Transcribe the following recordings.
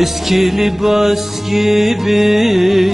Eski libas gibi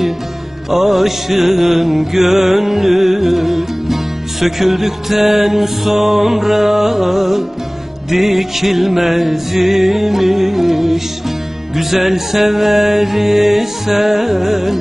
aşığın gönlü Söküldükten sonra dikilmez imiş. Güzel sever isen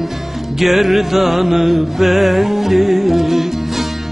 gerdanı belli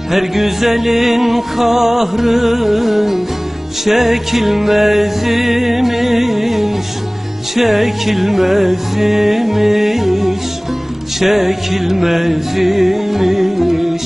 Her güzelin kahrı çekilmez imiş Çekilmez imiş Çekilmez imiş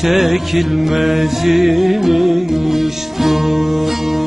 Çekilmez imiş dost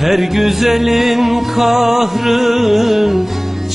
her güzelin kahrı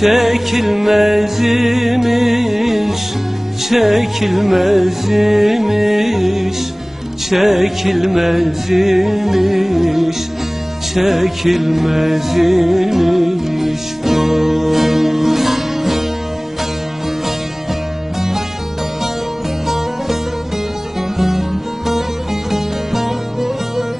çekilmez imiş, çekilmez imiş, çekilmez imiş, çekilmez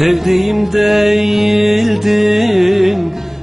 Sevdiğim değildin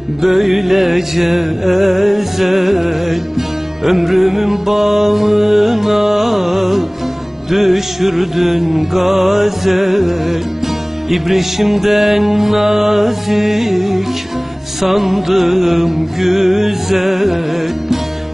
böylece ezel. Ömrümün bağına düşürdün gazel. İbrişimden nazik sandım güzel.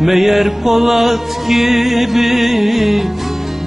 Meğer Polat gibi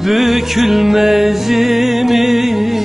bükülmez imiş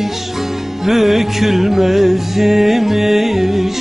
Bükülmez imiş,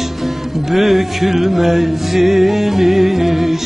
bükülmez imiş,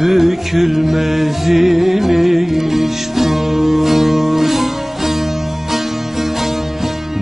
bükülmez imiş dost.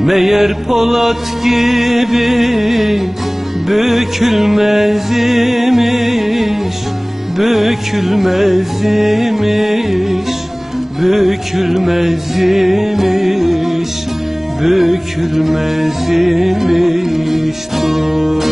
Meğer Polat gibi bükülmez imiş, bükülmez imiş, bükülmez imiş, bükülmez imiş dost.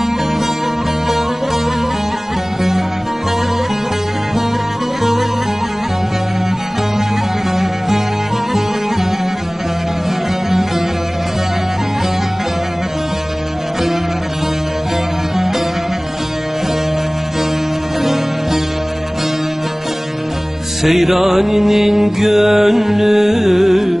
Seyrani'nin gönlü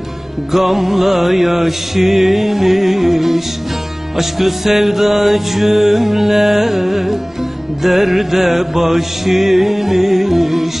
gamla yaşimiş Aşkı sevda cümle derde başimiş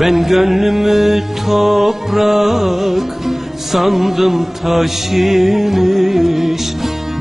Ben gönlümü toprak sandım taşimiş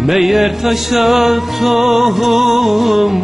Meğer taşa tohum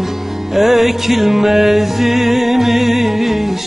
ekilmez imiş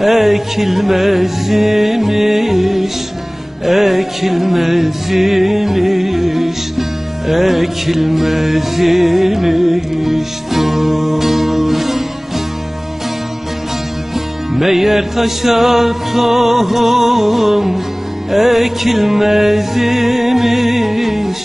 ekilmez imiş, ekilmez imiş, ekilmez imiş dost. Meğer taşa tohum ekilmez imiş,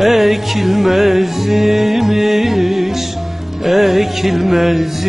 ekilmez imiş, ekilmez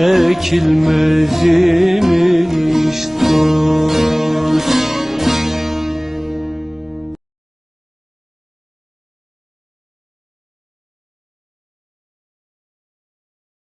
ekilmez imiş